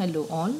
Hello all.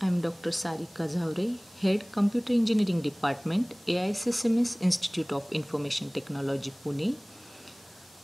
I am Dr. Sarika Zaware, Head Computer Engineering Department, AISSMS Institute of Information Technology, Pune.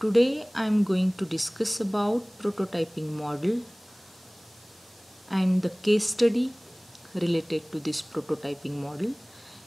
Today I am going to discuss about prototyping model and the case study related to this prototyping model.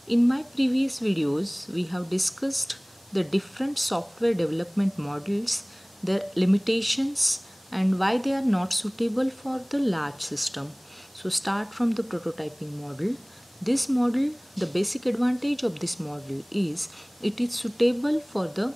In my previous videos, we have discussed the different software development models, their limitations and why they are not suitable for the large system. So start from the prototyping model. This model, the basic advantage of this model is it is suitable for the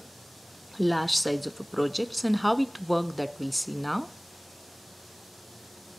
large size of a projects and how it work that we'll see now.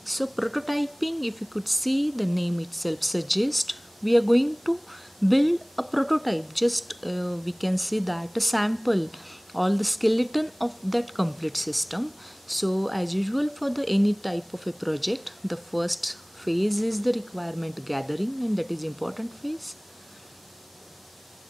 So prototyping, if you could see the name itself suggests, we are going to build a prototype. Just uh, we can see that a sample, all the skeleton of that complete system. So as usual for the any type of a project, the first phase is the requirement gathering and that is important phase.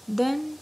Then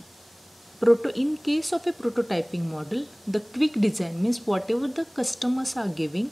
proto in case of a prototyping model, the quick design means whatever the customers are giving,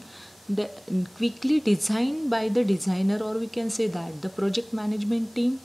the mm, quickly designed by the designer or we can say that the project management team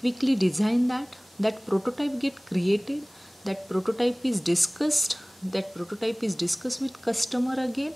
quickly design that that prototype get created that prototype is discussed that prototype is discussed with customer again.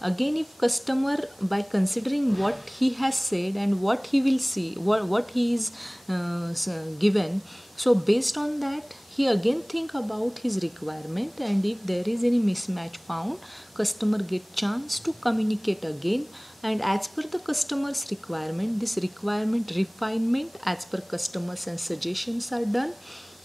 Again if customer by considering what he has said and what he will see what, what he is uh, given so based on that he again think about his requirement and if there is any mismatch found customer get chance to communicate again. And as per the customer's requirement this requirement refinement as per customers and suggestions are done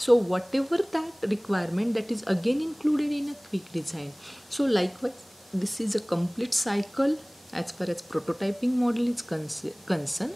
so whatever that requirement that is again included in a quick design. So likewise this is a complete cycle as far as prototyping model is concerned.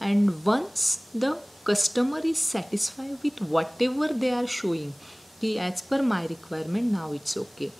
And once the customer is satisfied with whatever they are showing he as per my requirement now it's okay.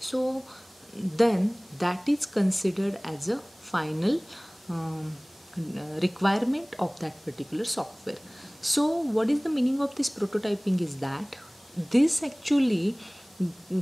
So then that is considered as a final um, requirement of that particular software so what is the meaning of this prototyping is that this actually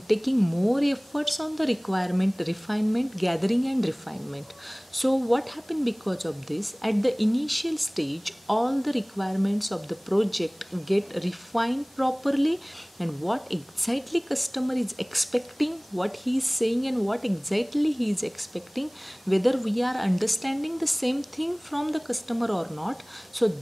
taking more efforts on the requirement refinement gathering and refinement. So what happened because of this? At the initial stage all the requirements of the project get refined properly and what exactly customer is expecting what he is saying and what exactly he is expecting whether we are understanding the same thing from the customer or not. So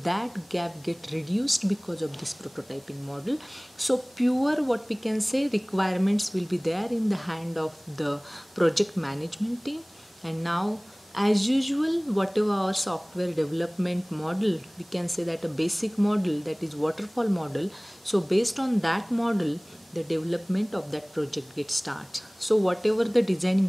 that gap get reduced because of this prototyping model. So pure what we can say requirements will be there in the hand of the project management team. And now as usual whatever our software development model we can say that a basic model that is waterfall model. So based on that model the development of that project gets started so whatever the designing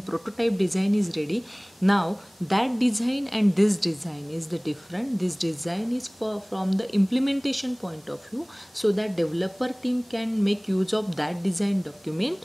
prototype design is ready now that design and this design is the different. This design is for from the implementation point of view so that developer team can make use of that design document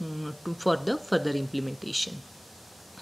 um, to, for the further implementation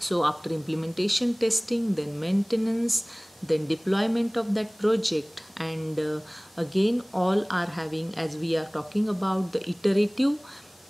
so after implementation testing then maintenance then deployment of that project and uh, again all are having as we are talking about the iterative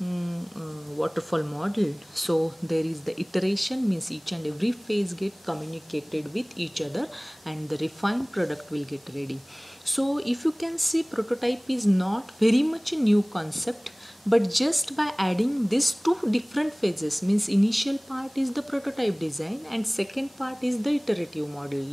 um, uh, waterfall model. So there is the iteration means each and every phase get communicated with each other and the refined product will get ready. So if you can see prototype is not very much a new concept but just by adding these two different phases means initial part is the prototype design and second part is the iterative model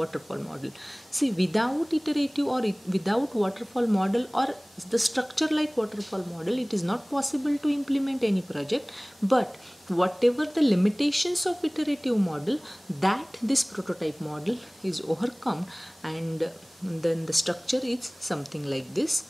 waterfall model. See without iterative or without waterfall model or the structure like waterfall model it is not possible to implement any project. But whatever the limitations of iterative model that this prototype model is overcome and then the structure is something like this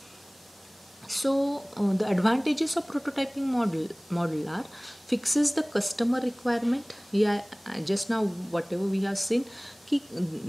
so uh, the advantages of prototyping model model are fixes the customer requirement. Yeah just now whatever we have seen ki,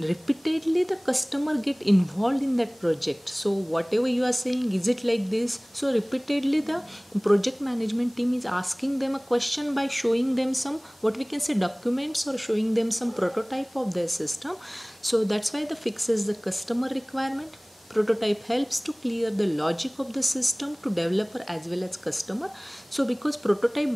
repeatedly the customer get involved in that project. So whatever you are saying is it like this? So repeatedly the project management team is asking them a question by showing them some what we can say documents or showing them some prototype of their system. So that's why the fixes the customer requirement prototype helps to clear the logic of the system to developer as well as customer. So because prototype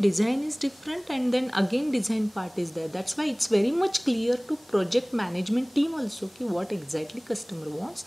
design is different and then again design part is there. That's why it's very much clear to project management team also what exactly customer wants.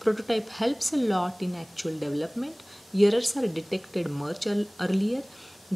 Prototype helps a lot in actual development. Errors are detected much earlier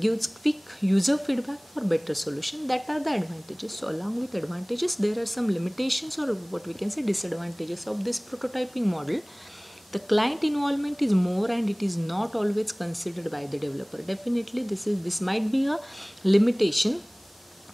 gives quick user feedback for better solution. That are the advantages. So along with advantages there are some limitations or what we can say disadvantages of this prototyping model the client involvement is more and it is not always considered by the developer. Definitely this is this might be a limitation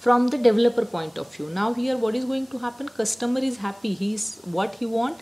from the developer point of view. Now here what is going to happen? Customer is happy. He is what he want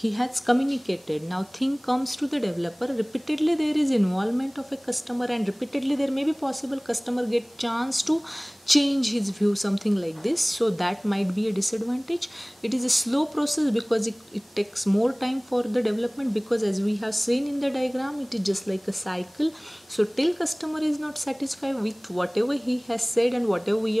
he has communicated. Now thing comes to the developer. Repeatedly there is involvement of a customer and repeatedly there may be possible customer get chance to change his view something like this. So that might be a disadvantage. It is a slow process because it, it takes more time for the development because as we have seen in the diagram it is just like a cycle. So till customer is not satisfied with whatever he has said and whatever we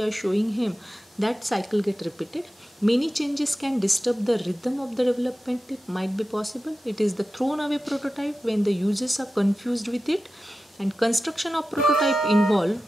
are showing him that cycle get repeated Many changes can disturb the rhythm of the development. It might be possible. It is the thrown away prototype when the users are confused with it and construction of prototype involve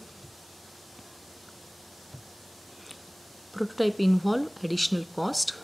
prototype involve additional cost.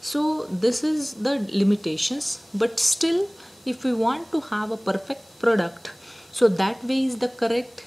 So this is the limitations but still if we want to have a perfect product so that way is the correct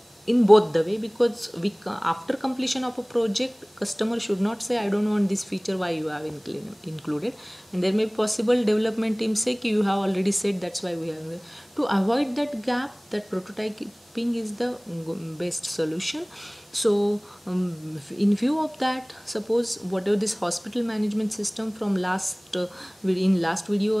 in both the way because we after completion of a project customer should not say i don't want this feature why you have included? And there may be possible development team say you have already said that's why we have to avoid that gap that prototyping is the mm, best solution so um, in view of that suppose whatever this hospital management system from last uh, in last video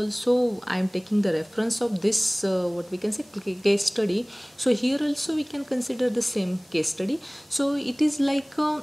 also i am taking the reference of this uh, what we can say case study. So here also we can consider the same case study. So it is like uh,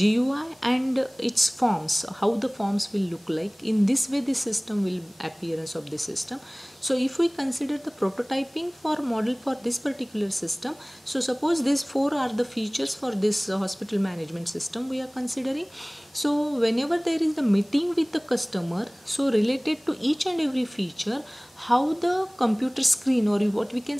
GUI and its forms how the forms will look like. In this way the system will appearance of the system. So if we consider the prototyping for model for this particular system so suppose these four are the features for this hospital management system we are considering. So whenever there is the meeting with the customer so related to each and every feature how the computer screen or what we can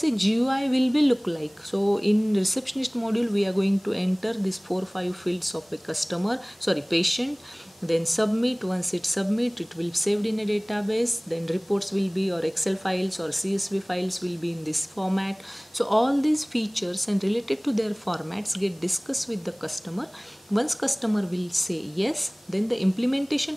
say GUI will be look like. So in receptionist module we are going to enter these four five fields of a customer sorry patient then submit. Once it submit it will be saved in a database. Then reports will be or excel files or csv files will be in this format. So all these features and related to their formats get discussed with the customer. Once customer will say yes then the implementation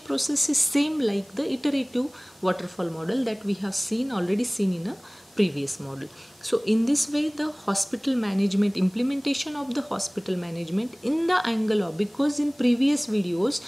process is same like the iterative waterfall model that we have seen already seen in a previous model. So in this way the hospital management implementation of the hospital management in the angle of because in previous videos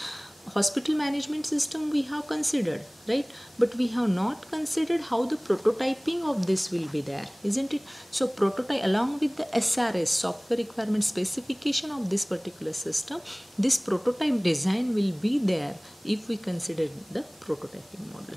hospital management system we have considered right? But we have not considered how the prototyping of this will be there isn't it? So prototype along with the srs software requirement specification of this particular system this prototype design will be there if we consider the prototyping model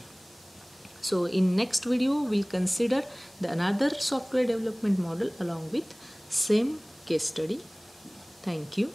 so in next video we'll consider the another software development model along with same case study. Thank you